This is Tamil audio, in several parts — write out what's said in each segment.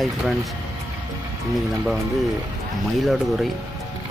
ஹாய் ஃப்ரெண்ட்ஸ் இன்றைக்கி நம்ம வந்து மயிலாடுதுறை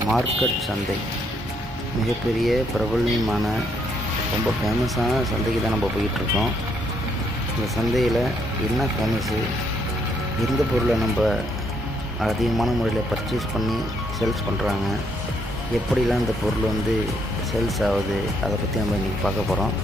மார்க்கெட் சந்தை. மிகப்பெரிய பிரபல்யமான ரொம்ப ஃபேமஸான சந்தைக்கு தான் நம்ம போயிட்டுருக்கோம். இந்த சந்தையில் என்ன ஃபேமஸு எந்த பொருளை நம்ம அதிகமான முறையில் பர்ச்சேஸ் பண்ணி சேல்ஸ் பண்ணுறாங்க எப்படிலாம் இந்த பொருள் வந்து சேல்ஸ் ஆகுது? அதை பற்றி நம்ம இன்றைக்கி பார்க்க போகிறோம்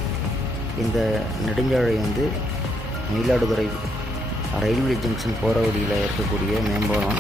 இந்த நெடுஞ்சாலை வந்து மயிலாடுதுறை ரயில்வே ஜங்ஷன் போகிற வழியில் இருக்கக்கூடிய மேம்பாலம்.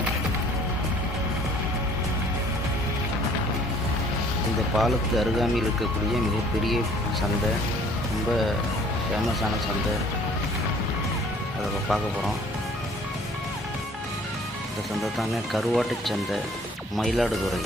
இந்த பாலத்துக்கு அருகாமையில் இருக்கக்கூடிய மிகப்பெரிய சந்தை ரொம்ப ஃபேமஸான சந்தை. அதை பார்க்க போகிறோம் இந்த சந்தை தாங்க கருவாட்டு சந்தை மயிலாடுதுறை.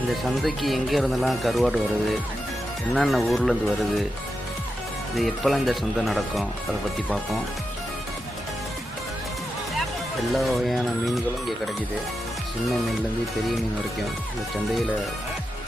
இந்த சந்தைக்கு எங்கே இருந்தெல்லாம் கருவாடு வருது என்னென்ன ஊர்லேருந்து வருது இது எப்போல்லாம் இந்த சந்தை நடக்கும் அதை பற்றி பார்ப்போம். எல்லா வகையான மீன்களும் இங்கே கிடைக்கிது. சின்ன மீன்லேருந்து பெரிய மீன் வரைக்கும். இந்த சந்தையில்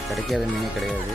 கிடைக்காத மீனே கிடையாது.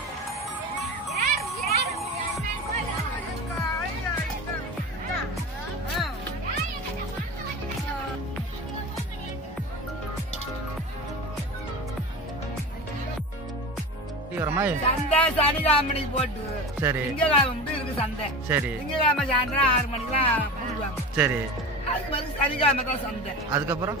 வரமா சந்தை சனிக்கிழமை போட்டு. சரி. திங்கக்கிழமை மட்டும் இருக்கு சந்தை சரி. திங்கக்கிழமை சாயந்தரம் ஆறு மணிக்கெல்லாம் மூடுவாங்க சரி. அதுக்கு பிறகு சனிக்கிழமை தான் சந்தை அதுக்கப்புறம்?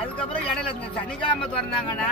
அதுக்கப்புறம் இடையில இந்த சனிக்கிழமை திறந்தாங்கன்னா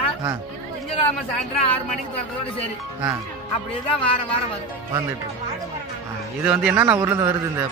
திங்கக்கிழமை சாயந்தரம் ஆறு மணிக்கு திறந்ததோட சரி. ஆ. அப்படியே தான் வாரம் வாரம் வரும் வந்துட்டு இருக்கு. இது வந்து என்னென்ன ஊர்லேருந்து வருது இந்த?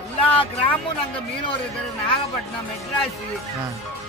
எல்லா கிராமமும் நாங்க மீனவர் இருக்கிற நாகப்பட்டினம் மெட்ராஸ்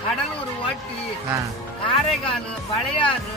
கடலூர் ஓட்டி காரைக்கால் பழையாறு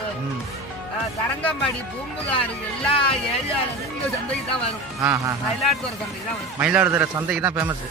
தரங்கம்பாடி பூம்புகாறு எல்லா ஏரியாவிலும் இந்த சந்தைக்கு தான் வரும். ஆ ஆ ஆ. மயிலாடுதுறை சந்தைக்கு தான் வரும். மயிலாடுதுறை சந்தைக்கு தான் ஃபேமஸ்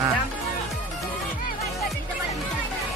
ஆ.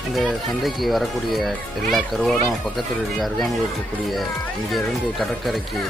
இந்த சந்தைக்கு வரக்கூடிய எல்லா கருவாடும் பக்கத்தில் இருக்க அருகாமையில் இருக்கக்கூடிய இங்கேருந்து கடற்கரைக்கு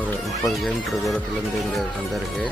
ஒரு முப்பது கிலோமீட்டர் தூரத்துலேருந்து இந்த சந்தை இருக்குது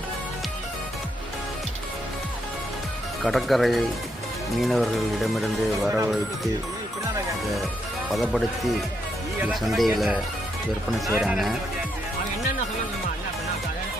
கடற்கரை மீனவர்களிடமிருந்து வரவழைத்து அதை பதப்படுத்தி இந்த சந்தையில் விற்பனை செய்கிறாங்க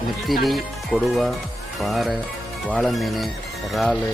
நெத்திலி கொடுவா பாறை வாழை மீன் இறால்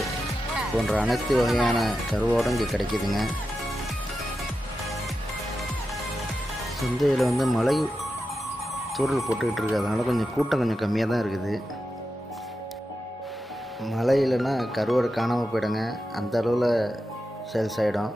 போன்ற அனைத்து வகையான கருவோடும் இங்கே கிடைக்குதுங்க. சந்தையில் வந்து மழை தூரல் போட்டுக்கிட்டு இருக்கு அதனால் கொஞ்சம் கூட்டம் கொஞ்சம் கம்மியாக தான் இருக்குது. மழை இல்லைன்னா கருவாடு காணாமல் போயிடுங்க. அந்த அளவில் சேல்ஸ் ஆகிடும்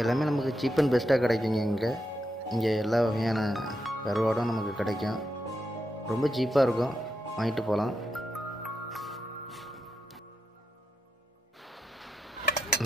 எல்லாமே நமக்கு சீப் அண்ட் பெஸ்ட்டாக கிடைக்குங்க இங்கே. இங்கே எல்லா வகையான கருவாடும் நமக்கு கிடைக்கும். ரொம்ப சீப்பாக இருக்கும். வாங்கிட்டு போகலாம்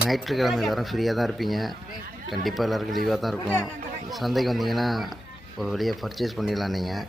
ஞாயிற்றுக்கிழமை எல்லோரும் ஃப்ரீயாக தான் இருப்பீங்க. கண்டிப்பாக எல்லாருக்கும் லீவாக தான் இருக்கும். சந்தைக்கு வந்தீங்கன்னா ஒரு வழியாக பர்ச்சேஸ் பண்ணிடலாம் நீங்கள்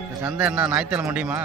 இந்த சந்தை என்ன ஞாயிற்றுக்கிழமை முடியுமா?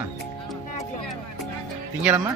திங்கக்கிழமை?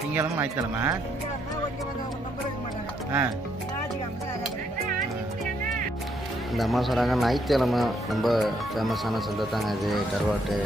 திங்கக்கிழமை ஞாயிற்றுக்கிழமை. ஆ. இந்த அம்மா சொல்கிறாங்க ஞாயிற்றுக்கிழமை ரொம்ப ஃபேமஸான சந்தை தாங்க இது கருவாட்டு.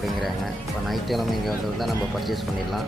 அப்படிங்கிறாங்க. இப்போ ஞாயிற்றுக்கிழமை இங்கே வந்து தான் நம்ம பர்ச்சேஸ் பண்ணிடலாம்.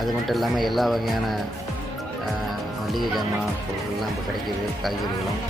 அது மட்டும் இல்லாமல் எல்லா வகையான மளிகை ஜாமான் பொருட்கள்லாம் இப்போ கிடைக்கிது காய்கறிகளும்.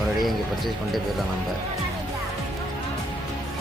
ஒரேடியாக இங்கே பர்ச்சேஸ் பண்ணிட்டே போயிடலாம் நம்ம.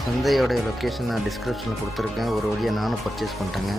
சந்தையோடைய லொக்கேஷன் நான் டிஸ்கிரிப்ஷனில் கொடுத்துருக்கேன். ஒரு வழியாக நானும் பர்ச்சேஸ் பண்ணிட்டேங்க.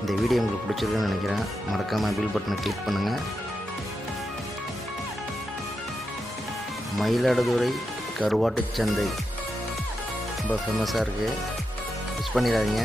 இந்த வீடியோ உங்களுக்கு பிடிச்சிருக்குன்னு நினைக்கிறேன். மறக்காமல் பில் பட்டனை கிளிக் பண்ணுங்கள் மயிலாடுதுறை கருவாட்டுச் சந்தை. ரொம்ப ஃபேமஸாக இருக்குது மிஸ் பண்ணிடாதீங்க